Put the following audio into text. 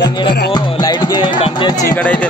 నిజంగా లాైట్కి కంప్లీట్ చీకటైతే